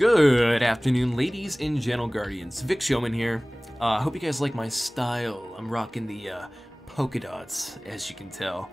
Good afternoon, ladies and gentle guardians. Vic Shoman here. I uh, hope you guys like my style. I'm rocking the uh, polka dots, as you can tell.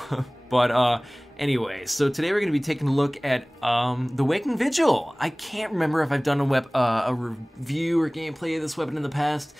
but uh, anyway, so today we're going to be taking a look at um, the Waking Vigil. I can't remember if I've done a, uh, a review or gameplay of this weapon in the past,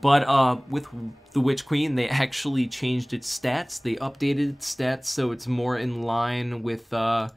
but uh, with the Witch Queen, they actually changed its stats. They updated its stats so it's more in line with uh,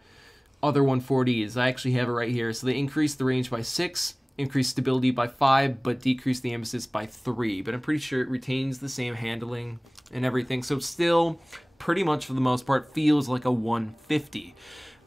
other 140s. I actually have it right here. So they increased the range by 6, increased stability by 5, but decreased the aim assist by 3. But I'm pretty sure it retains the same handling and everything. So still, pretty much for the most part, feels like a 150.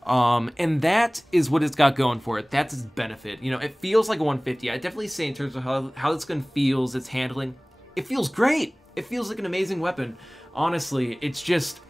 Um, and that is what it's got going for it. That's its benefit. You know, it feels like a 150. I definitely say in terms of how, how this gun feels, its handling, it feels great. It feels like an amazing weapon. Honestly, it's just...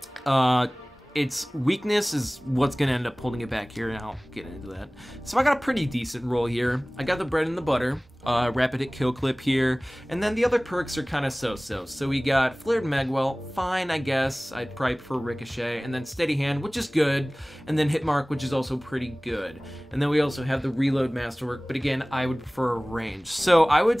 Uh, its weakness is what's going to end up holding it back here, and I'll get into that. So I got a pretty decent roll here. I got the bread and the butter, uh, rapid hit kill clip here, and then the other perks are kind of so-so. So we got Flared Magwell, fine, I guess. I'd probably prefer Ricochet, and then Steady Hand, which is good, and then Hit Mark, which is also pretty good. And then we also have the Reload Masterwork, but again, I would prefer range. So I would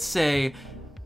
say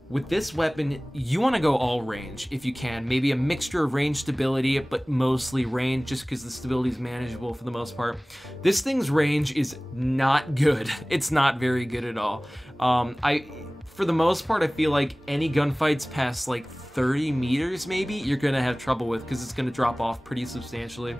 with this weapon, you want to go all range if you can. Maybe a mixture of range stability, but mostly range just because the stability is manageable for the most part. This thing's range is not good. It's not very good at all. Um, I, For the most part, I feel like any gunfights past like 30 meters maybe, you're going to have trouble with because it's going to drop off pretty substantially.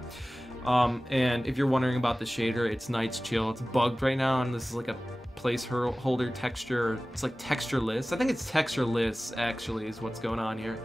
Um, and if you're wondering about the shader, it's Night's Chill. It's bugged right now, and this is like a placeholder texture. It's like textureless. I think it's textureless, actually, is what's going on here.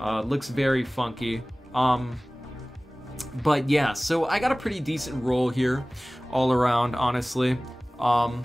Uh, looks very funky. Um, but yeah, so I got a pretty decent roll here all around, honestly. Um,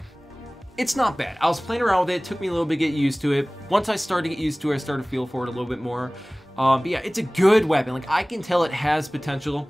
it's not bad. I was playing around with it. it. took me a little bit to get used to it. Once I started to get used to it, I started to feel for it a little bit more. Um, but yeah, it's a good weapon. Like, I can tell it has potential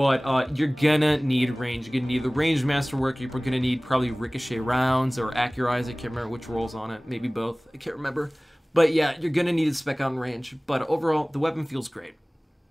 but uh, you're gonna need range. You're gonna need the range masterwork. You're gonna need probably ricochet rounds or accurize. I can't remember which rolls on it. Maybe both. I can't remember. But yeah, you're gonna need a spec on range. But overall, the weapon feels great.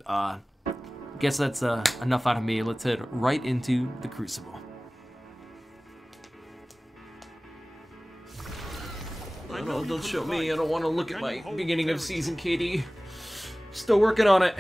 Uh, guess that's uh, enough out of me. Let's head right into the Crucible. Oh, don't show me. I don't want to look at my beginning of season KD. Still working on it.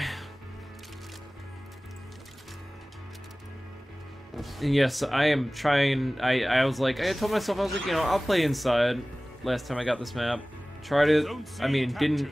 Yes, I am trying. I I was like, I told myself I was like, you know, I'll play inside. Last time I got this map, tried it. I mean, didn't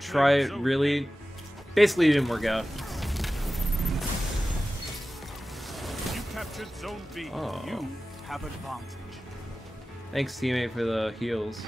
try it really. Basically, it didn't work out. You captured Zone B. Oh. You have advantage. Thanks, teammate, for the heals.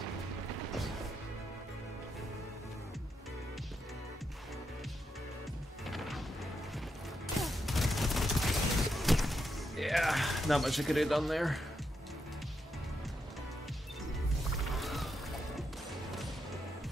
Not much I could have done there.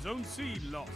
Zone C lost.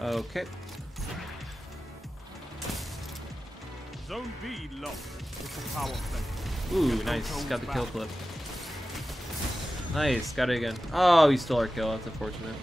Okay. Zone B lost. It's a power play. Ooh, nice. Got the kill clip. Nice, got it again. Oh, we stole our kill. That's unfortunate.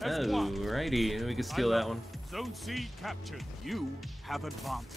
Alrighty, we can steal that one. Zone C captured. You have advantage.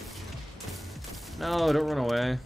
No, don't run away.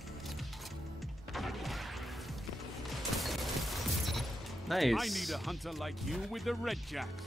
Nice. I need a hunter like you with the red jacks.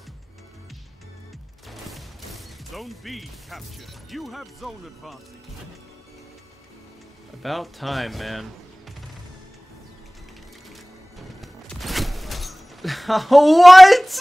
Zone B captured. You have zone advantage. About time, man. what?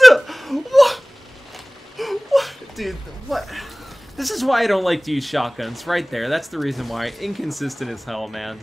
What? What? Dude, what? This is why I don't like to use shotguns, right there. That's the reason why. Inconsistent as hell, man.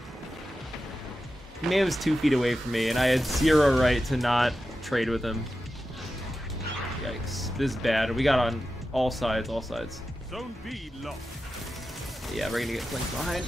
Man was two feet away from me, and I had zero right to not trade with him. Yikes. This is bad. We got on all sides, all sides. Zone B lost. Yeah, we're gonna get flanked behind.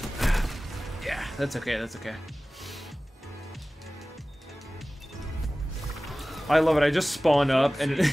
Yeah, that's okay, that's okay. I love it. I just spawn up and it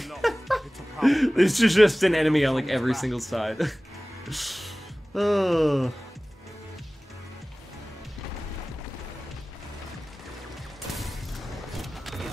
it's just an enemy on like every single side. oh.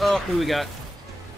Oh, who we got?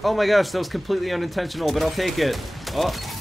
Oh my gosh, that was completely unintentional, but I'll take it. Oh.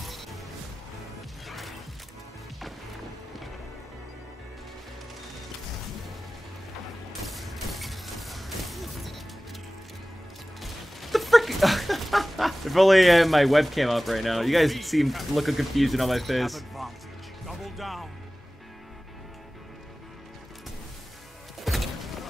If only I had my webcam up right now. You guys see look of confusion on my face.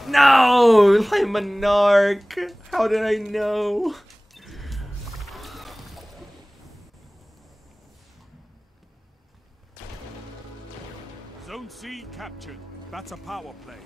No! I'm Monarch! How did I know? Zone C captured. That's a power play.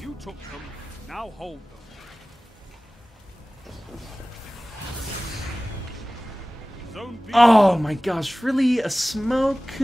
You took them. Now hold them. Oh my gosh, really? A smoke?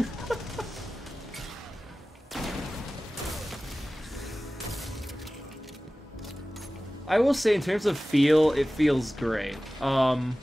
I will say, in terms of feel, it feels great. Um,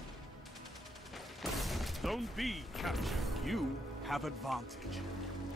Zone B captured. You have advantage.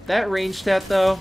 that range stat, though...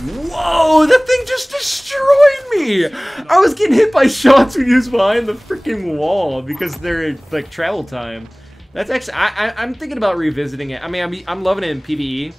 Whoa! That thing just destroyed me! I was getting hit by shots when he was behind the freaking wall because they're, like, travel time. That's actually... I, I, I'm thinking about revisiting it. I mean, I'm, I'm loving it in PvE.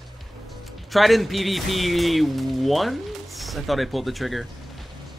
Tried it in PvP once? I thought I pulled the trigger.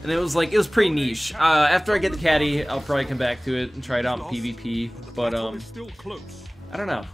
And it was like, it was pretty niche. Uh, after I get the caddy, I'll probably come back to it and try it out in PvP. But, um, is still close. I don't know.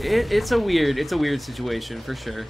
It, it's a weird, it's a weird situation, for sure.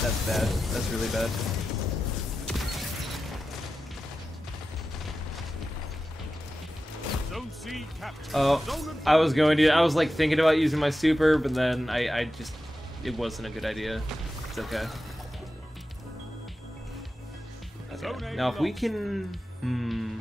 That's bad. That's really bad. Zone C captured. Oh, I was going to, I was like thinking about using my super, but then I, I just, it wasn't a good idea. It's okay. Okay, now if we can, hmm.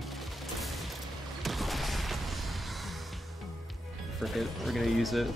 Frick it, we're gonna use it.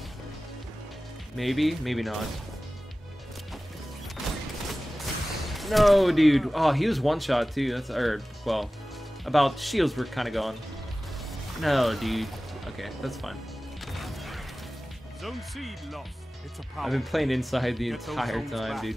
Maybe, maybe not. No, dude. Oh, he was one shot too. That's, or, well, about shields were kind of gone. No, dude. Okay, that's fine. Zone C lost. It's a power. I've been playing inside the Get entire time, back. dude.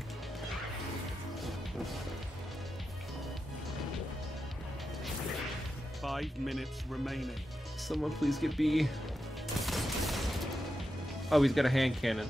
Five minutes remaining. Someone please get B. Oh, he's got a hand cannon.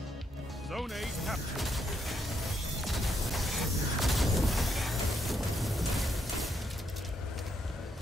Zone A captured.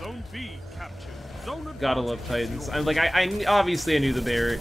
Zone B captured. Zone Gotta love Titans. I'm like, I, I obviously I knew the barrier.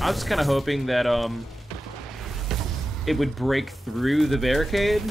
I was kind of hoping that um, it would break through the barricade.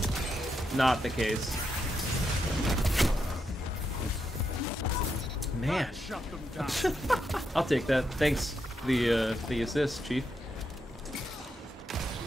Not the case. Man, Shut them down. I'll take that. Thanks for the uh, the assist, Chief.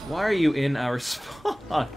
Why are you in our spot?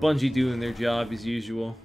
Bungie doing their job as usual.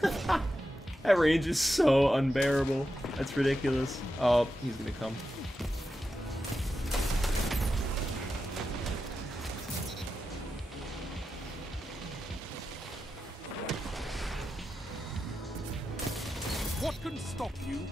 that range is so unbearable. That's ridiculous. Oh, he's gonna come.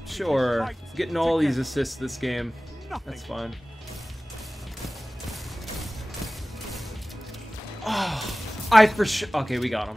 Sure. Getting all these assists this game. That's fine. Oh, I for sure. Okay, we got him.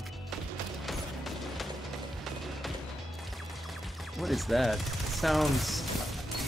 What is that? Sounds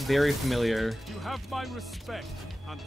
very familiar. You have my respect, Hunter.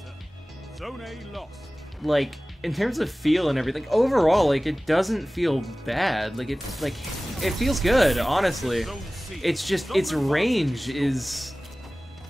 Zone A lost. Like in terms of feel and everything, overall, like it doesn't feel bad. Like it, like it feels good. Honestly, it's just its range is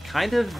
kind of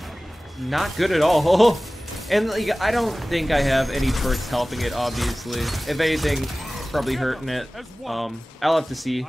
not good at all. And like I don't think I have any perks helping it. Obviously, if anything, probably hurting it. Um, I'll have to see.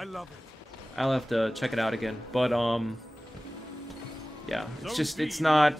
I'll have to check it out again. But um, yeah, it's just it's not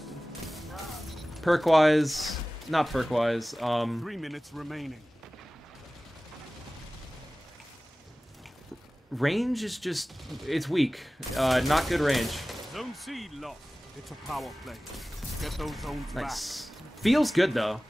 perk wise, not perk wise. Um, Three minutes remaining. range is just it's weak. Uh, not good range. Zone C lost. It's a power play. Get those zones Nice. Feels good though.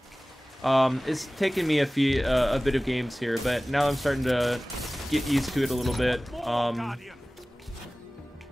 Um, it's taken me a few uh, a bit of games here, but now I'm starting to get used to it a little bit. Um,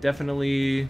definitely.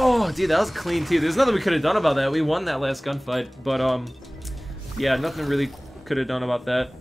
Oh, dude, that was clean too. There's nothing we could have done about that. We won that last gunfight, but um, yeah, nothing really could have done about that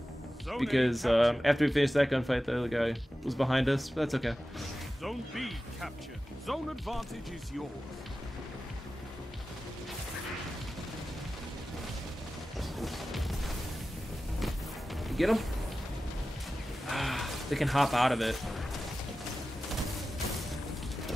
because uh, after we finished that gunfight, the other guy was behind us. But that's okay. Zone B captured. Zone advantage is yours. You get him? they can hop out of it.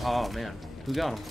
Oh man, who got him?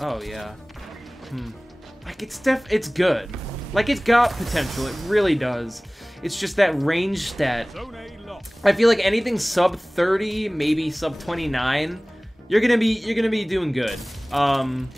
Oh yeah. Hmm. Like it's def it's good. Like it's got potential. It really does. It's just that range stat. I feel like anything sub 30, maybe sub 29, you're gonna be you're gonna be doing good. Um,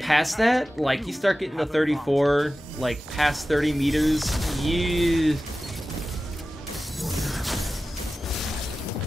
past that, like you You start getting to 34, like past 30 meters, you.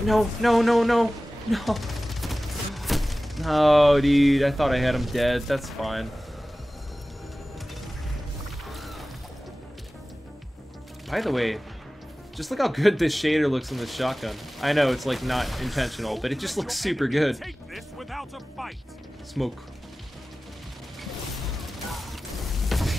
No, no, no, no, no. No, dude, I thought I had him dead. That's fine. By the way, just look how good this shader looks on the shotgun. I know it's like not intentional, but it just looks super good. This. Smoke.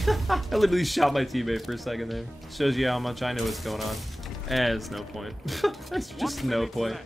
I literally shot my teammate for a second there. Shows you how much I know what's going on. Eh, there's no point. There's just no point.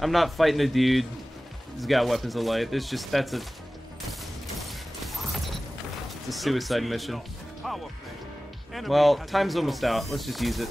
I'm not fighting a dude who's got weapons of light. It's just, that's a... It's a suicide mission. locked. Power play. Enemy Well, time's almost out. Let's just use it.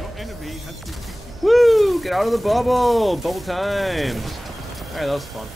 Your enemy has defeated. Woo! Get out of the bubble! Bubble time! Alright, that was fun.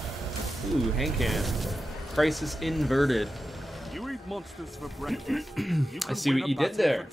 Ooh, hand cannon. Crisis inverted. You eat monsters for breakfast. You can see what you did there.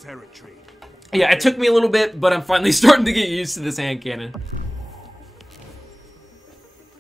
Yeah, it took me a little bit, but I'm finally starting to get used to this hand cannon.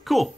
Cool.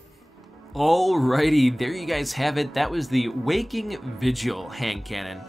Alrighty, there you guys have it. That was the Waking Vigil hand cannon.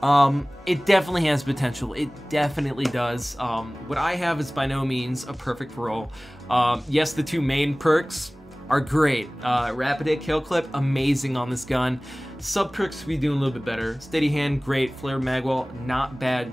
Um, it definitely has potential. It definitely does. Um, what I have is by no means a perfect roll. Um, yes, the two main perks are great. Uh, Rapid Hit Kill Clip, amazing on this gun. Sub perks we do a little bit better. Steady Hand, great. Flare Magwell, not bad.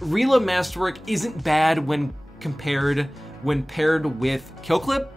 Reload Masterwork isn't bad when compared when paired with Kill Clip,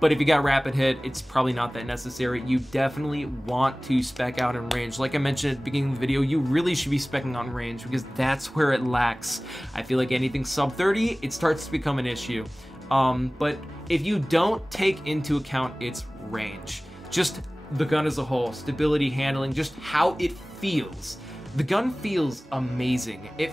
but if you got Rapid Hit, it's probably not that necessary. You definitely want to spec out in range. Like I mentioned at the beginning of the video, you really should be specking in range because that's where it lacks. I feel like anything sub 30, it starts to become an issue. Um, but if you don't take into account its range, just the gun as a whole, stability, handling, just how it feels, the gun feels amazing. It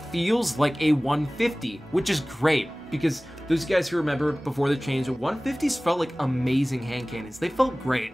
feels like a 150, which is great because those guys who remember before the change, 150s felt like amazing hand cannons. They felt great.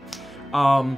Um,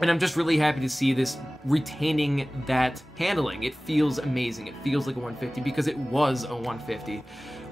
and I'm just really happy to see this retaining that handling. It feels amazing. It feels like a 150 because it was a 150,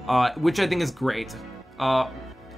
uh, which I think is great. Uh,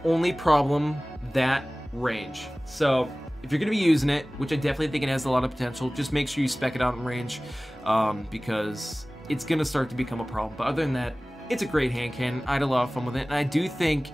only problem, that range. So if you're going to be using it, which I definitely think it has a lot of potential, just make sure you spec it out in range um, because it's going to start to become a problem. But other than that, it's a great hand cannon. I had a lot of fun with it, and I do think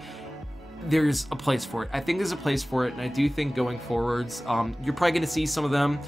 there's a place for it. I think there's a place for it, and I do think going forwards, um, you're probably going to see some of them.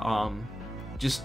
Um, just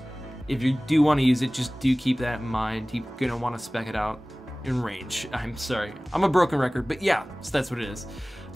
if you do want to use it, just do keep that in mind. You're going to want to spec it out in range. I'm sorry. I'm a broken record, but yeah, so that's what it is.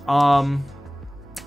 Um,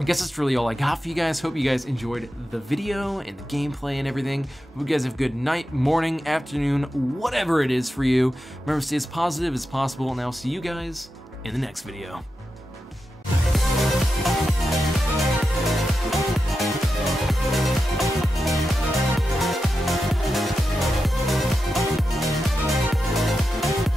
I guess that's really all I got for you guys. Hope you guys enjoyed the video and the gameplay and everything. Hope you guys have a good night, morning, afternoon, whatever it is for you. Remember, stay as positive as possible, and I'll see you guys in the next video.